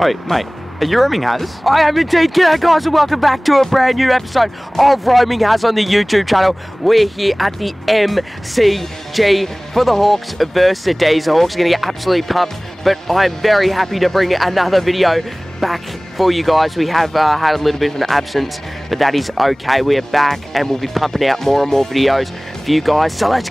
Oh, mate, are you roaming Has? I am indeed. G'day guys and welcome back to a brand new episode of Roaming Haz on the YouTube channel. We're here at the MCG for the Hawks versus the D's. The Hawks are going to get absolutely pumped, but I'm very happy to bring another video back for you guys. We have uh, had a little bit of an absence, but that is okay. We are back and we'll be pumping out more and more videos for you guys. So let's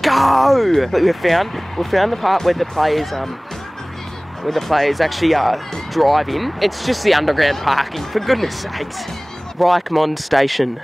go! We found we found the part where the players um where the players actually uh, drive in. It's just the underground parking, for goodness sakes. Richmond Station.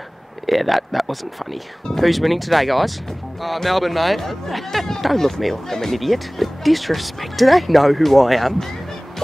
Yeah, that, that wasn't funny. Who's winning today, guys? Uh, Melbourne, mate. Don't look at me like I'm an idiot. The disrespect. Do they know who I am?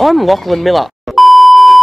I'm Lachlan Miller.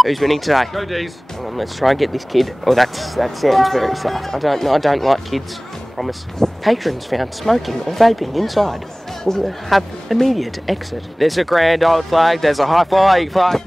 Who's winning today? Go D's. Come on, let's try and get this kid. Oh, that's that sounds very sad. I don't I don't like kids. I promise. Patrons found smoking or vaping inside will have immediate exit. There's a grand old flag. There's a high flying flag.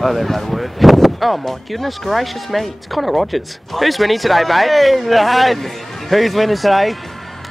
Oh, they've had a word. Oh my goodness gracious me! It's Connor Rogers. Who's winning today, mate? Hey. Who's winning today?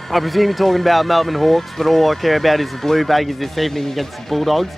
I presume you're talking about Melbourne Hawks, but all I care about is the Blue Baggers this evening against the Bulldogs.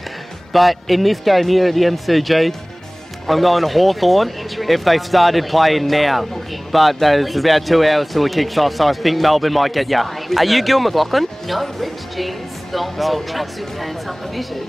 But in this game here at the MCG, I'm going to Hawthorn if they started playing now. But there's about two hours till it kicks off, so I think Melbourne might get ya. Are you Gil McLaughlin? No ripped jeans, thongs or tracksuit pants are permitted.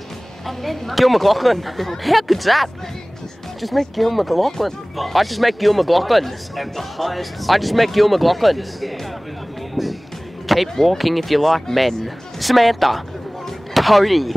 Gil McLaughlin. How good's that? Just make Gil McLaughlin. I just make Gil McLaughlin. I just make Gil McLaughlin. Keep walking if you like men. Samantha. Tony.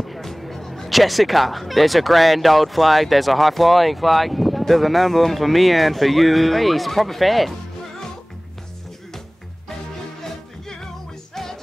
Jessica. There's a grand old flag. There's a high flying flag. There's an emblem for me and for you. Hey, he's a proper fan.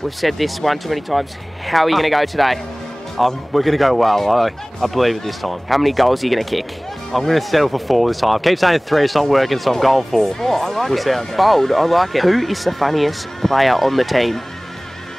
We've said this one too many times. How are you going to go today? Um, we're going to go well. I, I believe it this time. How many goals are you going to kick? I'm going to settle for four this time. Keep saying three, it's not working, so I'm going four. Oh, I like We'll it. see how it. Bold, I like it. Who is the funniest player on the team?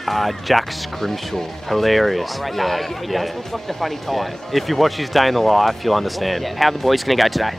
Uh, Jack Scrimshaw. Hilarious. I rate Yeah, that. He yeah. does look like the funny type. Yeah. If you watch his day in the life, you'll understand. How are the boys going to go today?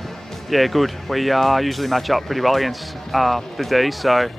Yeah, good. We uh, usually match up pretty well against uh, the D, so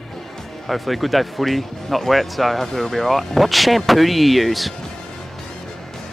hopefully a good day for footy, not wet, so hopefully it'll be all right. What shampoo do you use?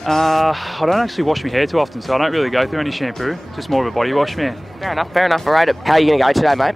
Uh, I don't actually wash my hair too often, so I don't really go through any shampoo, just more of a body wash, man. Fair enough, fair enough. I rate it. How are you going to go today, mate?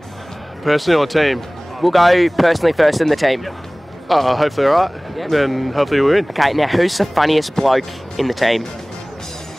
Personally or team? We'll go personally first in the team. Uh, hopefully alright. Yep. Then hopefully we win. Okay, now who's the funniest bloke in the team?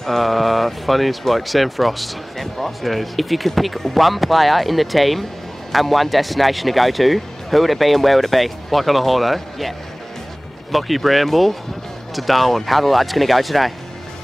Uh, funniest bloke, Sam Frost. Sam Frost. Yeah, he's- If you could pick one player in the team and one destination to go to, who would it be and where would it be? like on a holiday. Yeah. Lockie Bramble to Darwin. How are the lads going to go today?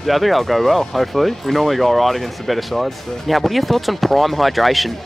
Yeah, I think I'll go well, hopefully. We normally go alright against the better sides. So. Now, what are your thoughts on prime hydration?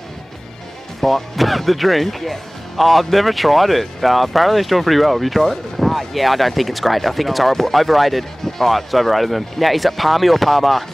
the drink? Yeah. Oh, I've never tried it. Uh, apparently it's doing pretty well. Have you tried it? Ah, yeah, I don't think it's great. I think it's horrible. Overrated. Alright, it's overrated then. Now, is it Palmy or Palmer?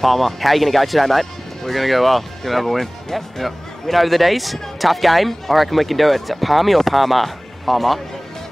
Palmer. How are you going to go today, mate? We're going to go well. Going to have a win. Yep. Yep. Win over the D's. Tough game. I reckon we can do it. Is it Palmy or Palmer? Palmer.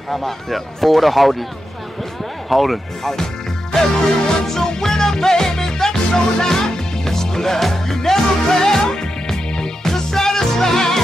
Palmer. Yeah. Ford or Holden? Holden. Everyone's a winner, baby. That's. You never fail to satisfy.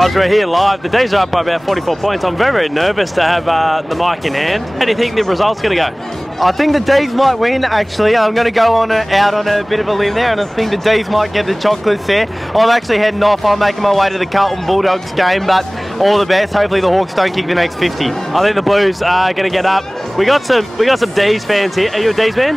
Roz, we're here live. The D's are up by about 44 points. I'm very, very nervous to have uh, the mic in hand. How do you think the result's going to go? I think the D's might win, actually. I'm going to go on a, out on a bit of a limb there, and I think the D's might get the chocolates there. I'm actually heading off. I'm making my way to the Carlton Bulldogs game, but all the best. Hopefully the Hawks don't kick the next 50. I think the Blues are going to get up. We got some, we got some D's fans here. Are you a D's fan?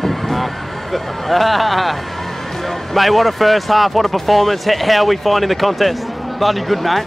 Mate, what a first half! What a performance! How are we finding the contest? Bloody good, mate.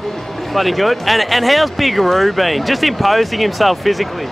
Bloody good. And and how's Big Roo been? Just imposing himself physically.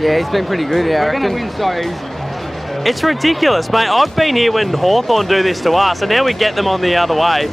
Yeah, he's been pretty good. Yeah, We're going to win so easy. It's ridiculous, mate. I've been here when Hawthorn do this to us, and now we get them on the other way.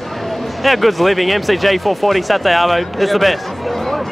How good's living? MCG 440 Saturday Arvo is the best.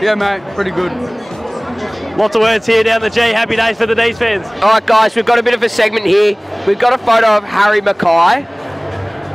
Yeah, mate, pretty good. Lots of words here down the G. Happy days for the D's fans. All right, guys, we've got a bit of a segment here. We've got a photo of Harry McKay,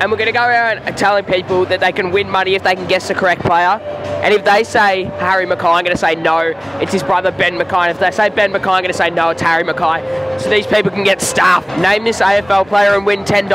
and we're going to go around telling people that they can win money if they can guess the correct player. And if they say Harry McKay, I'm going to say no, it's his brother Ben McKay. And if they say Ben McKay, I'm going to say no, it's Harry McKay. So these people can get stuff. Name this AFL player and win $10.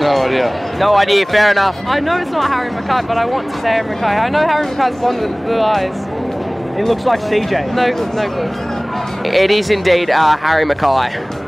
No idea. No idea, fair enough. I know it's not Harry McKay, but I want to say Harry McKay. I know Harry McKay's blonde with blue eyes. He looks like CJ. No, no clue. It is indeed uh, Harry McKay.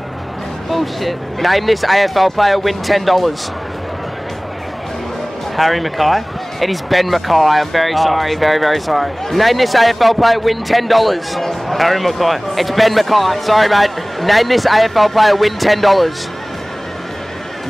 Bullshit. Name this AFL player, win $10. Harry McKay. It is Ben McKay. I'm very ah. sorry, very, very sorry. Name this AFL player, win $10. Harry McKay. It's Ben McKay. Sorry, mate. Name this AFL player, win $10.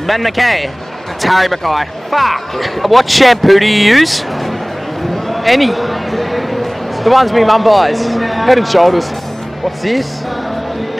Ben McKay. It's Harry McKay. Fuck. What shampoo do you use? Any. The ones me mum buys. Head and shoulders. What's this?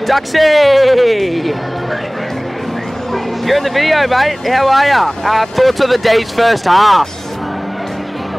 Duxie! You're in the video, mate. How are ya? Uh, thoughts of the day's first half?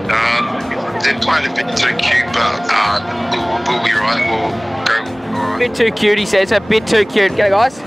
Um, they're playing a bit too cute, but uh, we'll, we'll be right. We'll go. All right. Bit too cute, he says. A bit too cute. Get it, guys?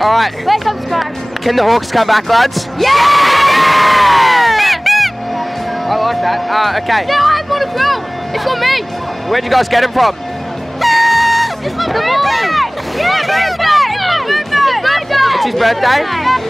All right. Where's subscribe? Can the Hawks come back, lads? Yeah! I like that. Uh, okay. No, I want to go. It's for me. Where'd you guys get him from? It's my birthday. Yeah, birthday. It's my birthday. It's his birthday?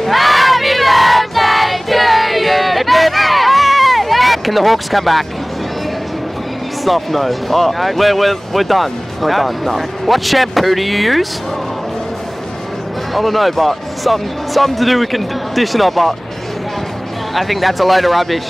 Happy birthday to you. Hip, hip. Can the Hawks come back? Stuff, no. Oh, No? We're, we're, we're done. We're No? done, no. What shampoo do you use? I don't know, but something, something to do with conditioner, but I think that's a load of rubbish.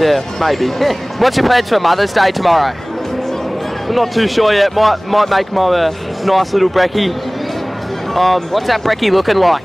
yeah, maybe. What's your plans for Mother's Day tomorrow? We're not too sure yet. Might might make my a nice little brekkie. Um, What's that brekkie looking like?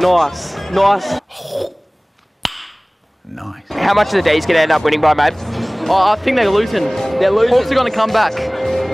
nice, nice. Nice. How much are the D's going to end up winning by, mate? Oh, I think they're losing. They're losing. Hawks are going to come back.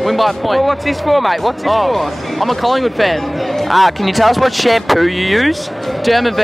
Win by a point. Well, what's this for, mate? What's this Oh, I'm a Collingwood fan. for? Uh, can you tell us what shampoo you use? German